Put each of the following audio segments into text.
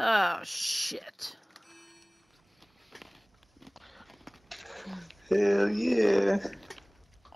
Oh shit. Hell yeah.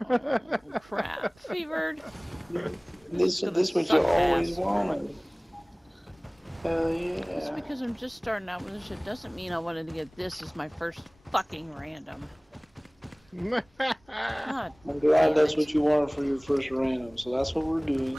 Oh, crap. Fevered. This Gonna this what you always wanted. Hell yeah. Just because I'm just starting out with this shit doesn't mean I wanted to get this as my first fucking random. God. I'm glad that's what you wanted for your first random, so that's what we're doing.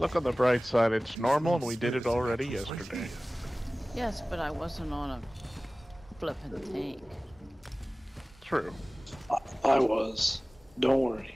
Look on the bright side, it's normal and we did it already yesterday. Yes, but I wasn't on a flippin' tank. True. I was. Don't worry.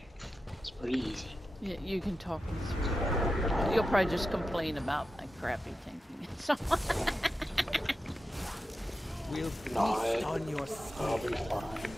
It's pretty easy. You, you can talk me through it. You'll probably just complain about my crappy tanking and so on. We'll No, feast on your I'll be fine.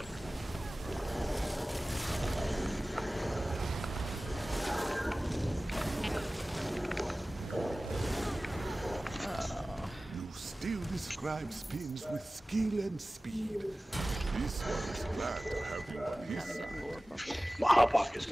Describe spins with skill and speed. This one is glad to have you on his side. more of 'em. My hot pocket's.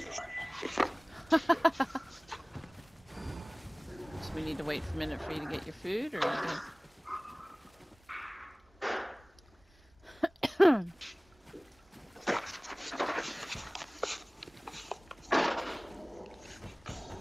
So we need to wait for a minute for you to get your food, or?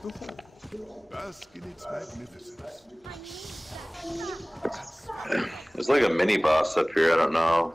you can- Bask in its magnificence. There's like a mini boss up here. I don't know.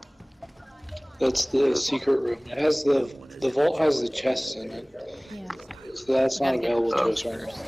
That's the secret room. It has the the vault has the chests in it, Yeah. so that's not Gotta available to those us right now.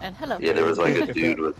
And hello. Yeah, there was like a dude with.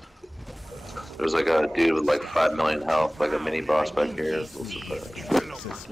There was like a dude with like five million health, like a mini boss back here. It's a little surprise.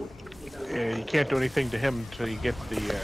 Yeah, you can't do anything to him until you get the uh,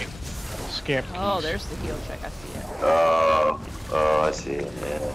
scamp keys. Oh, there's the heal check. I see it. Oh, oh, I see. it. Yeah.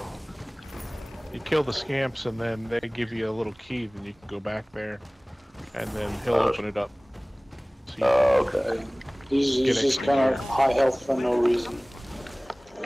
You kill the scamps and then they give you a little key, then you can go back there, and then he'll Oh. open it up. So you- Oh, okay. He's, he's just kind of high health for no reason.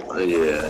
Uh, yeah.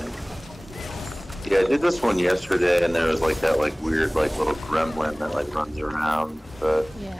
Yeah, I did this one yesterday, and there was like that like weird like little gremlin that like runs around, but Yeah.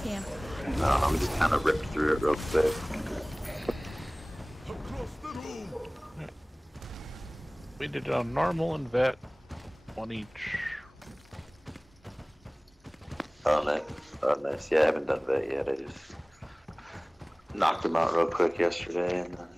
Scamp. I don't we just kind of ripped through it real quick. Across the room. we did it on normal and vet, one each. Oh, nice. Oh, nice. Yeah, I haven't done that yet. I just knocked him out real quick yesterday, and then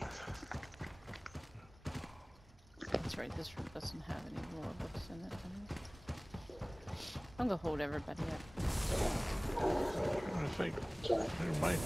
That's right. This room doesn't have any lore books in it. I'm gonna hold everybody up. I think. Sorry. Never mind.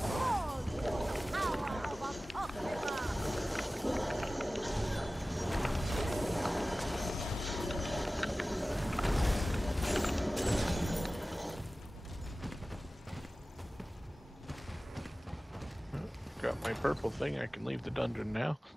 Purple thing. I can leave the dungeon now.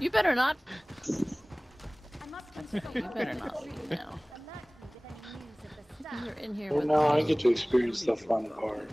You better not. You better not leave now. You're in here Well, now I get to experience the fun part.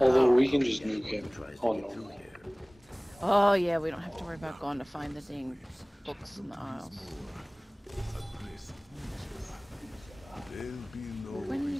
Although we can just nuke him on normal. Oh yeah, we don't have to worry about going to find the dang books in the aisles.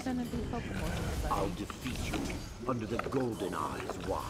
Gonna be Pokemon, I'll defeat you under the Golden Eye's watch.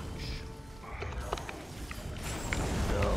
Go.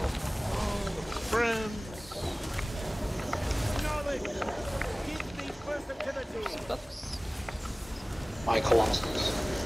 Friends. Books. My Colossus.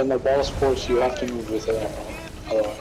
When the ball sports, you have to move with it, Otherwise.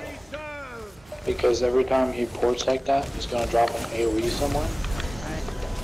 Because every time he ports like that, he's gonna drop an AoE somewhere.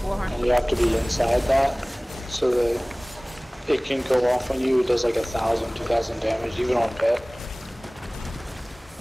Warhorn. and you have to be inside that, so that it can go off on you. It does like a thousand, two thousand damage, even on pet.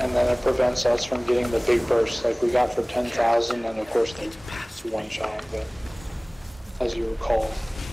And then it prevents us from getting the big burst like we got for 10,000, and of course the one shot, but as you recall,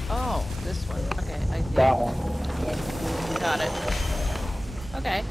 Oh, this one. Okay, I see. that one. Got it. Okay.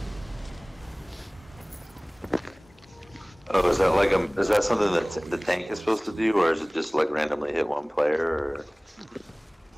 Oh, is that like a, is that something that t- the tank is supposed to do, or is it just like randomly hit one player? Or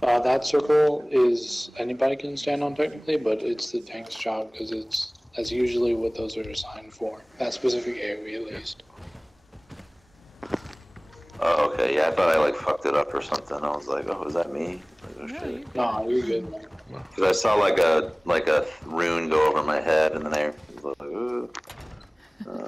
Uh, that circle is anybody can stand on technically, but it's the tank's job because it's That's usually what those are designed for. That specific AoE at least. Oh, okay. Yeah, I thought I like fucked it up or something. I was like, oh, is that me? Like, oh, No, shit. you- Nah, you're good. Because I saw like a like a rune go over my head, and then I was like, ooh.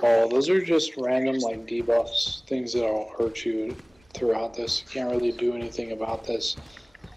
Oh, those are just random like debuffs, things that'll hurt you throughout this. You can't really do anything about this,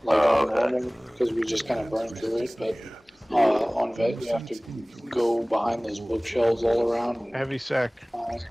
like Oh, on okay. normal, because we just kind of burn through it. But uh, on vet, you have to go behind those bookshelves all around Heavy sack. find,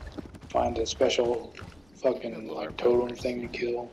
find a special fucking like totem thing to kill.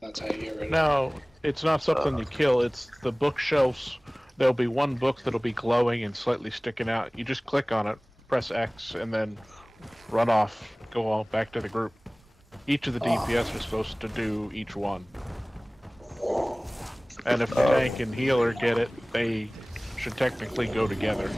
That's how you get rid of it. No, it's not something you uh. kill. It's the bookshelves. There'll be one book that'll be glowing and slightly sticking out. You just click on it, press X, and then run off. Go all back to the group. Each of the ah. DPS are supposed to do each one. And if the oh. tank and healer get it, they should technically go together.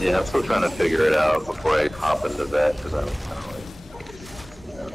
Yeah, I'm still trying to figure it out before I hop into that because I'm kind of like you know,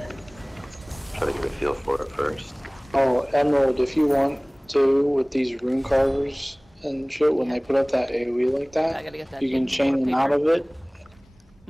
try to get a feel for it first. Oh, Emerald, if you want to, with these rune carvers and shit, when they put up that AoE like that, that. you can chain them out of it.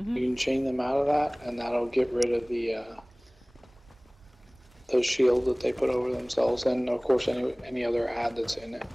Mhm. You can chain them out of that, and that'll get rid of the uh, those shield that they put over themselves, and of course any any other ad that's in it.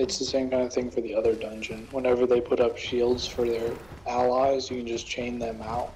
It's the same kind of thing for the other dungeon. Whenever they put up shields for their allies, you can just chain them out,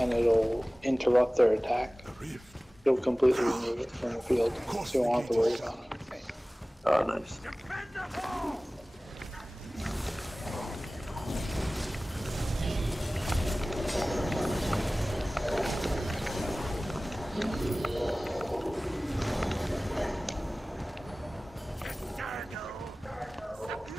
and it'll interrupt their attack. A rift. It'll completely remove it from the field, so you won't have to worry about it. Oh, nice.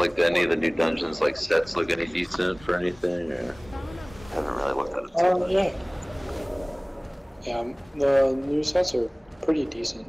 Any of the like any of the new dungeons like sets look any decent for anything or haven't really looked at it. too Oh, much. yeah. Yeah, the new sets are pretty decent.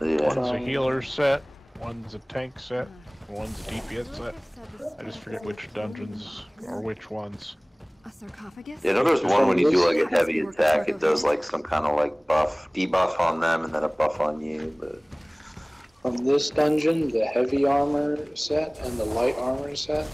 Yeah. One's a Um, healer set, one's a tank set, one's a DPS set. I just forget which dungeons or which ones. A sarcophagus? Yeah, I know there's one when you do like a heavy attack, it does like some kind of like buff, debuff on them and then a buff on you, but From this dungeon, the heavy armor set and the light armor set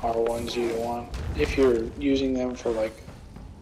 are ones you want if you're using them for like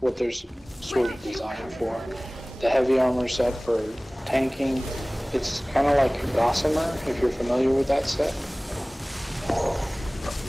what they're sort of designed for. The heavy armor set for tanking, it's kind of like Gossamer, if you're familiar with that set.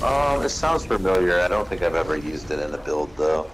um, it sounds familiar. I don't think I've ever used it in a build though.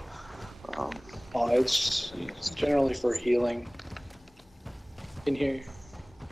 Um, Uh, it's, it's generally for healing. In here.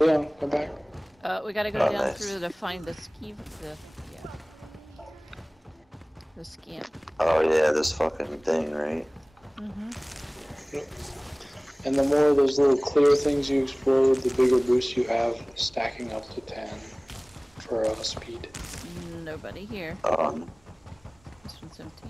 Leon, come back. Uh, we gotta go Oh, down nice. through to find the ski. The yeah. The scamp. oh yeah, this fucking thing, right? Mm-hmm. And the more of those little clear things you explode, the bigger boost you have, stacking up to 10 for uh, speed. Nobody here. Um, This one's empty.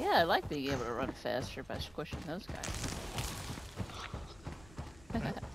Yeah, I like being able to run faster by squishing those guys.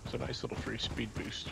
It's a nice little free speed boost.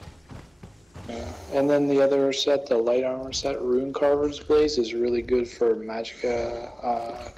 Yeah. And then the other set, the light armor set, Rune Carver's Blaze, is really good for Magicka uh,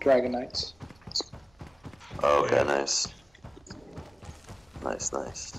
Dragon Knights. oh, okay, nice. Nice, nice.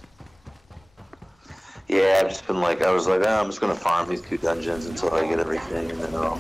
Yeah, I've just been like, I was like, oh, I'm just gonna farm these two dungeons until I get everything, and then I'll,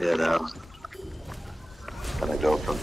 you know, kind of go from.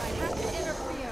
I have to interfere.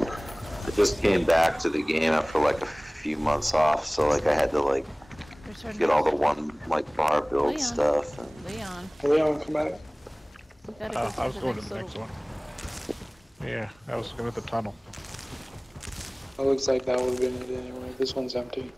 I just came back to the game after like a few months off, so like I had to like get all the one like bar build Leon. stuff. And, Leon. Leon, come back. Uh, I was going to the next one. Yeah, I was looking at the tunnel. It looks like that would have been it anyway. This one's empty.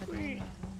Nobody in that one.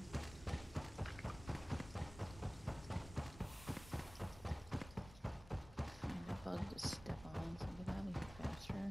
Find a bug to step on so get out of here faster.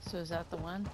So is that the one?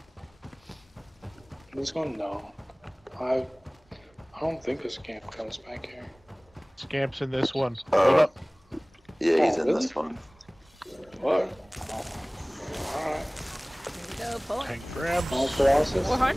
This one, no. I, I don't think this camp comes back here. Scamps in this one. Uh, Hold up. yeah, he's Oh, in really? this one. What? Alright. Here we go. go. Tank grabs. All Colossus? Warhorn.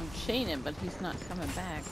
I'm chaining, but he's not coming back.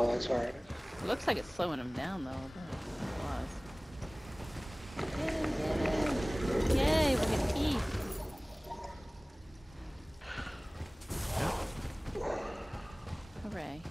Oh, that's alright. It looks like it's slowing him down though. It was. Get him, get him. Yay, we get E. Hooray.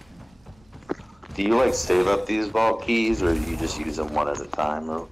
Do you like save up these vault keys, or do you just use them one at a time? Or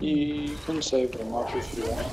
You, you can save them up if you want.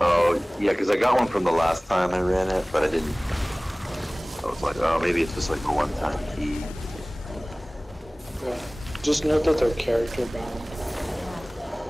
oh, yeah, because I got one from the last time I ran it, but I didn't. I was like, oh, maybe it's just like a one-time key. Yeah. Just note that they're character bound.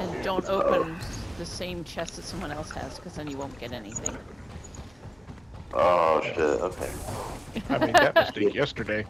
And don't open the same chest that someone else has, because then you won't get anything. Oh shit. Okay. I made that mistake yesterday.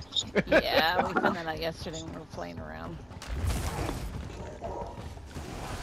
yeah, we found that out yesterday when we were playing around.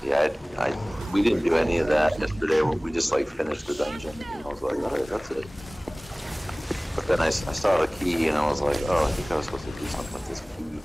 Yeah, I, I we didn't do any of that yesterday. We just like finished the dungeon, and I was like, alright, that's it. But then I saw the key, and I was like, oh, I think I was supposed to do something with this key.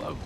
Love.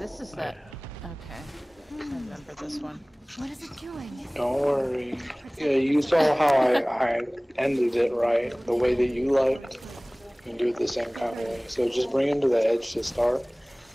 This is that. Okay. I remember this one. What is it doing? Don't worry. Yeah, you saw how I, I ended it right, the way that you liked. You can do it the same kind of way. So just bring him to the edge to start,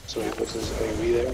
so he puts his AoE there.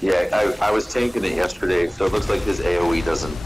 Yeah, I, I was tanking it yesterday, so it looks like his AOE doesn't.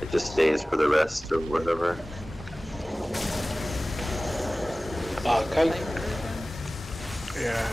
It just stays for the rest or whatever. Uh, kite. Yeah.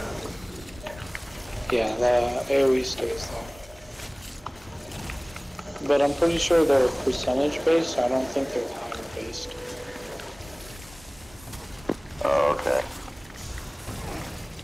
Yeah, the AoE stays there. But I'm pretty sure they're percentage based, so I don't think they're okay.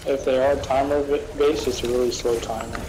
If they are timer based, it's a really slow timer.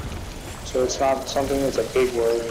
So it's not something that's a big worry,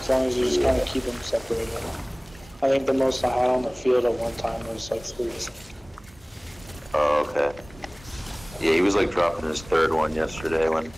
as long as you just kind of keep them separated. I think the most I had on the field at one time was like three. Oh, okay. Yeah, he was like dropping his third one yesterday when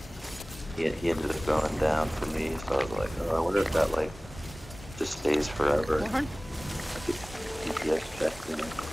he, he ended up going down for me. So I was like, oh, I wonder if that like just stays forever. Warhorn? I could DPS check, you know.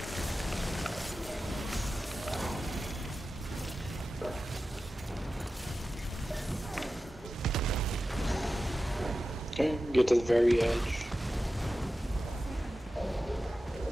Get to the very edge.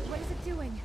What is it doing?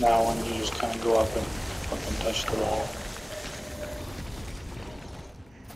Now when you just kind of go up and fucking touch the wall.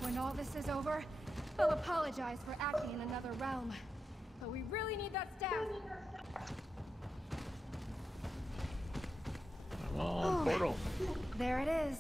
When all this is over, I'll apologize for acting in another realm. But we really need that staff. Come on, portal. There it is.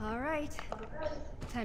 All right.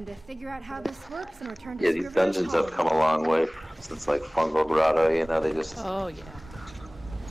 Time to figure out how this works and return to Yeah, these dungeons have come a long way since like Fungal Grotto. You know, they just Oh, yeah.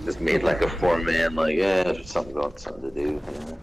just made like a four man like yeah, there's something going, something to do. You know?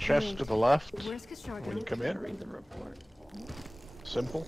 Chest to the left Where's Kishorgan? when you come in. Read the report. Simple.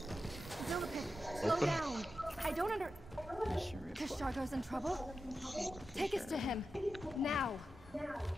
Zillipic, slow Open. down. I don't under... Mission. Kishargo's in trouble? Take us to him. Now. Wallpaper.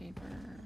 Okie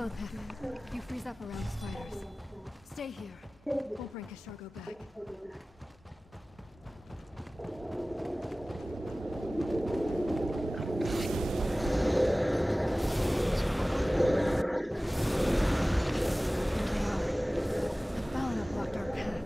He's up around the spiders. Stay here. We'll bring Kashargo back. Here they are. The Fauna blocked our path.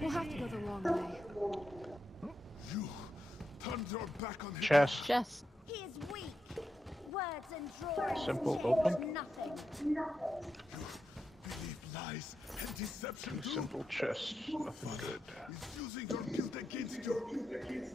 We'll have to go the long way. You turned your back. Chest. Chest. He is weak. Words and drawings Simple, open. Nothing. Lies and deception. Two too. simple chests. Nothing good. Is using your guilt against you.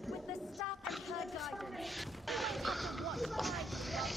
With the staff and her guidance, I have to watch my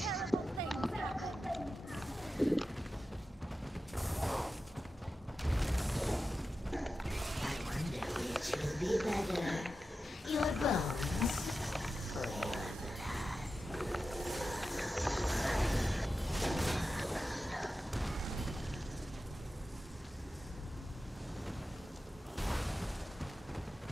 terrible things happen. Which will be better? Your bones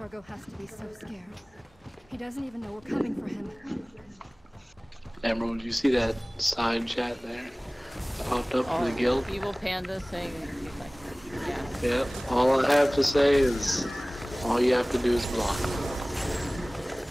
Kashargo has to be so scared. He doesn't even know we're coming for him. Emerald, you see that side chat there? Popped up for Oh, the guild? Evil Panda saying, like, yeah. Yep. All I have to say is, all you have to do is block.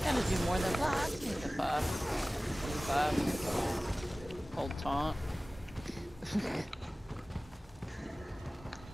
Gotta do more than block. Take the buff. Buff. Hold taunt.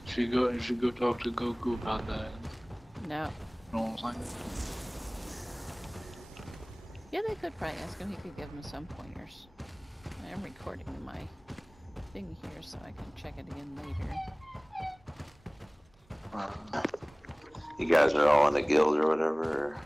Should go. You should go talk to Goku about that. No. You know what I'm saying? Yeah, they could probably ask him. He could give him some pointers. I am recording my thing here, so I can check it again later. Uh, You guys are all in the guild or whatever.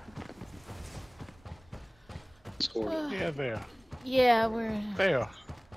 sort of. Yeah, there. Yeah, we're There.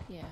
yeah.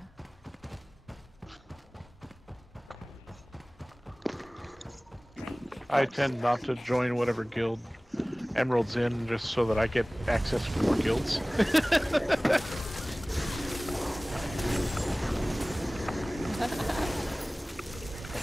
I tend not to join whatever guild Emerald's in just so that I get access to more guilds.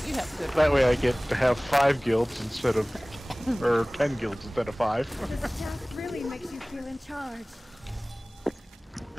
You have good. that way I get to have five guilds instead of, or ten guilds instead of five. The staff really makes you feel in charge.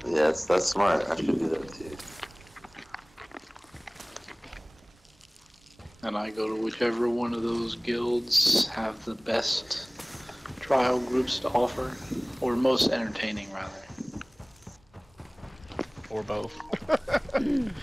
Yeah, that's, that's smart. I should do that too. And I go to whichever one of those guilds have the best trial groups to offer, or most entertaining rather. Or both.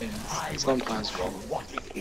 Yeah, sometimes both.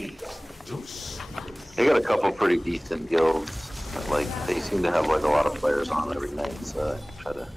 They got a couple pretty decent guilds. Like they seem to have like a lot of players on every night, so I try to.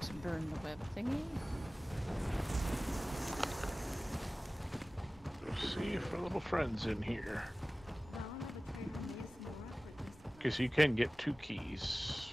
To burn the web thingy. Let's see if our little friend's in here. Well, the trader made some more effort this Because you can get two keys.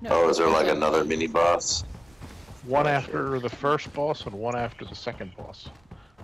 No, Oh, is there like another mini boss? One after the first boss and one after the second boss.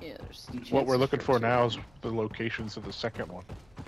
Yeah, there's What we're looking for now is the locations of the second one. Oh.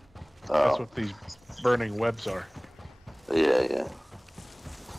That's Oh, what these burning webs are. yeah, yeah.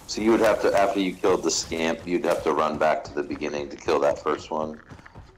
So you would have to, after you killed the scamp, you'd have to run back to the beginning to kill that first one,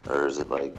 or is it like?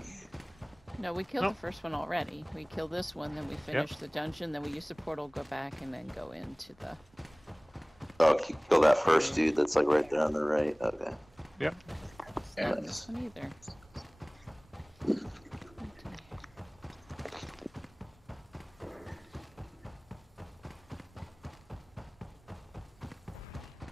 No, we killed Nope. the first one already. We kill this one, then we finish the dungeon, then we use the portal, go back, and then go into the. Oh, kill that first dude that's like right there on the right. Okay. Yep. It's not in this one either.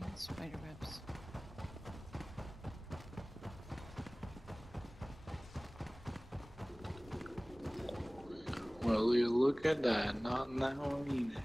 Dang spider webs. Well, you look at that, not in that one either.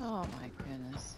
Oh my goodness.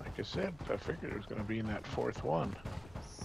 Like I said, I figured it was going to be in that fourth one.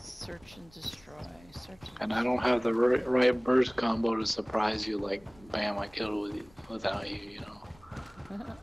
Search and destroy. Search and And I don't have the right, right burst combo to surprise you, like, bam, I killed with you, without you, you know.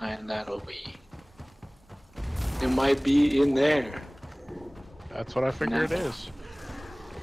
and that'll be... It might be in there. That's what I figure it is.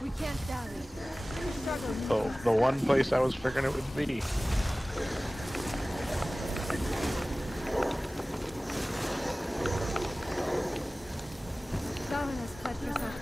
We can't doubt it. Struggle The, the one place I was figuring it would be.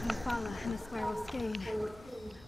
Mephala and a spiral skein.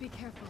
Be careful.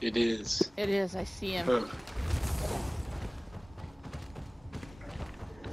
It is. It is, I see him. Huh.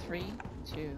Three, two,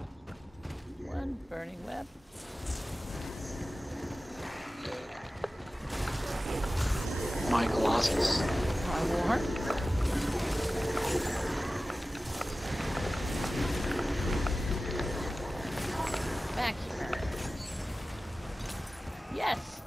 one. Burning web. My Colossus. My war. Back here. Yes!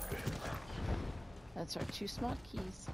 That's our two small keys.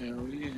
Hell yeah.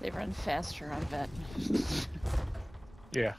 They run faster, I bet. Yeah,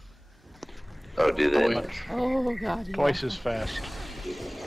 Oh, do they? Oh, oh god, yeah. twice as fast.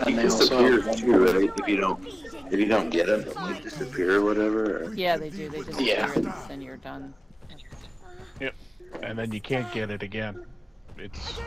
And they He also too, right? If you don't, if you don't get him, he disappear or whatever. Or... Yeah, they do. They just Yeah. clear it, then you're done. Yep. And then you can't get it again. It's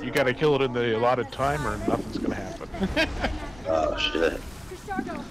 you gotta kill it in the allotted time or nothing's gonna happen. Oh shit. Cristardo,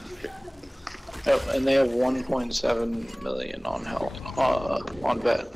Oh, and they have 1.7 million on health, uh, on vet,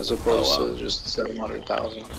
as opposed Oh, wow. to just 700,000. This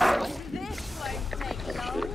won't take long.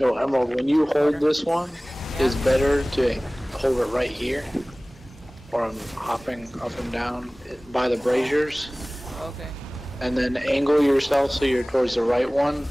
No, Emerald, when you hold this one, it's better to hold it right here, or I'm hopping up and down by the braziers, Okay. and then angle yourself so you're towards the right one,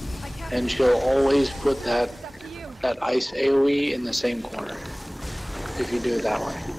and she'll always put that, It's up to you. that ice AoE in the same corner, if you do it that way.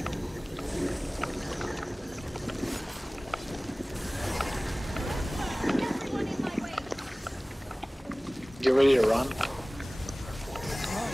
Get ready to run. Oh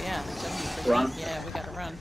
yeah, 70%. Run. Yeah, we gotta run.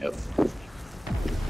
Yep.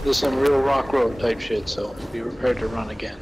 This is some real rock road type shit, so be prepared to run again.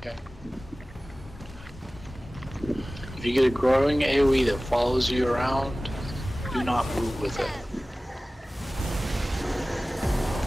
Okay. If you get a growing AoE that follows you around, do not move with it.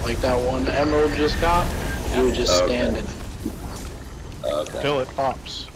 Like that one Emerald just got, you would just Okay. stand in it. Okay. Till it pops.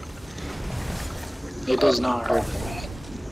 It does not hurt them,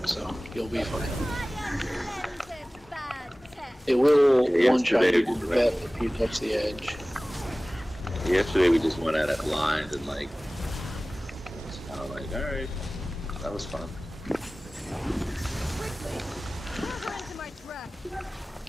so you'll be fine. Fire cleanses bad tech. It will Yeah, one shot yesterday you we to ran- bet if you touch the edge. Yesterday we just went at it blind and like, it's kind of like, all right, that was fun.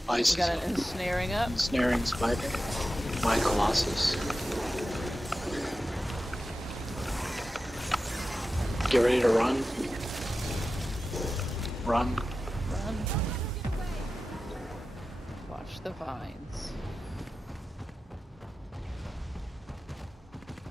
Quickly. Over into my trap. Ice We got an ensnaring up. snaring spider. My Colossus. Get ready to run. Run. Run. Watch the vines.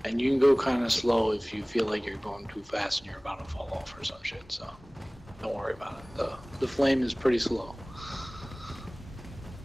And you can go kind of slow if you feel like you're going too fast and you're about to fall off or some shit, so don't worry about it. The, the flame is pretty slow.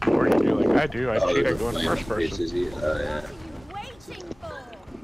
Or you do like I do. I Oh, cheat the at going flame first person. faces you. Oh, yeah. What waiting for?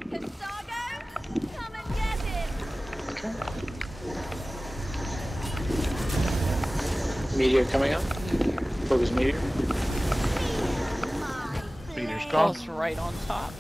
Cassago? Come and get him. Meteor coming up. Focus meteor. My Meteor's blade. gone. Almost right on top.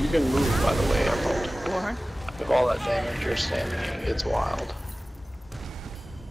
You can move, by the way, Emerald. War. If all that damage you're standing in gets wild.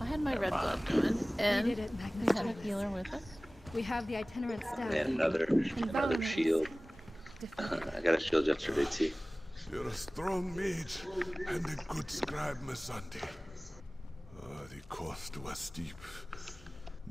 I had my red blood mind. coming, and we it, we had a healer with us. We have the itinerant staff. And another, another shield. Defeated. I got a shield yesterday too. You're a strong mage and a good scribe, Masandi. Uh, the cost was steep,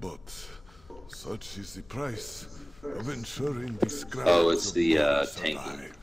but such is the price of ensuring the scribes Oh, it's the uh, tank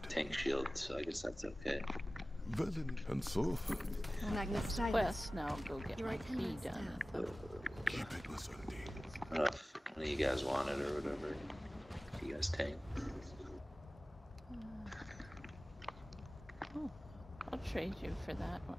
tank shield, so I guess that's okay. Well, and- and so, Magnus Stylus. Quest. Now go get Your my key done. staff. keep it, Masandi. I don't know of you guys want it or whatever. If you guys tank. Oh, I'll trade you for that one.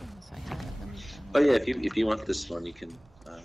Unless I have it. Let me Oh yeah, if you if you want this one, you can. Uh,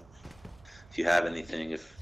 if you have anything, if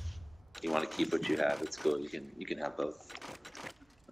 you want to keep what you have, it's cool. You can you can have both.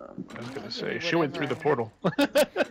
Um, I was gonna say she went through the portal.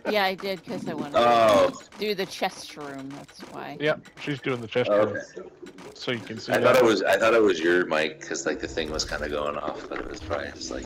Yeah, I did because I wanted Oh. to do the chest room. That's why. yep, she's doing the chest Oh, room, okay. so you can see I that. thought it was I thought it was your mic because like the thing was kind of going off, but it was probably just like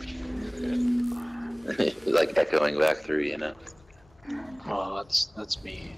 like echoing back through, you know. Oh, that's that's me.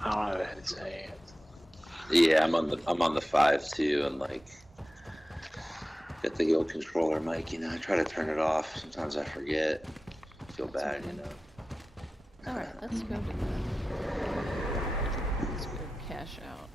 I don't know how to say. Yeah, I'm on the I'm on the five too, and like got the old controller mic. You know, I try to turn it off. Sometimes I forget. feel bad, you know. All right, let's go to the. Let's go cash out.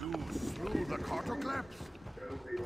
You slew the Cartoclaps?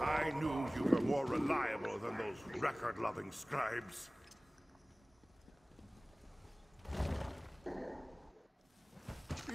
I knew you were more reliable than those record-loving scribes.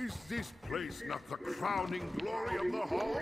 Is this place not the crowning glory of the hall?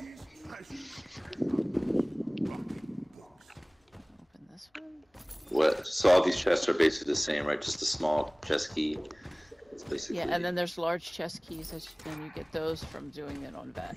These treasures rotting books. Open this one. What? So all these chests are basically the same, right? Just a small chest key. It's basically. Yeah, and then there's large chest keys, as- and you get those from doing it on vet.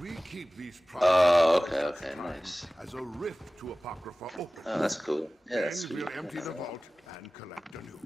We keep these Oh, products okay, okay, nice. as a rift to Apocrypha opens. Oh, that's cool. Yeah, that's sweet. we'll empty the vault and collect anew.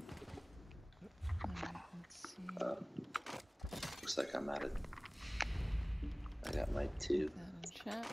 Alright, let's see. Uh, like I'm at it. I got my two. That in chat.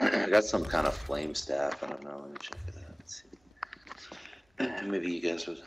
I got some kind of flame staff. I don't know. Let me check it out. Let's see. Maybe you guys would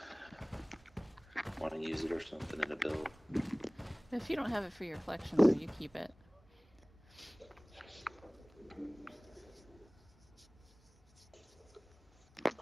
want to use it or something in a build. If you don't have it for your collection, though, you keep it.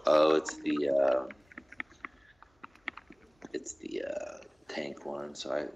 Oh, it's the uh, it's the uh, tank one. So I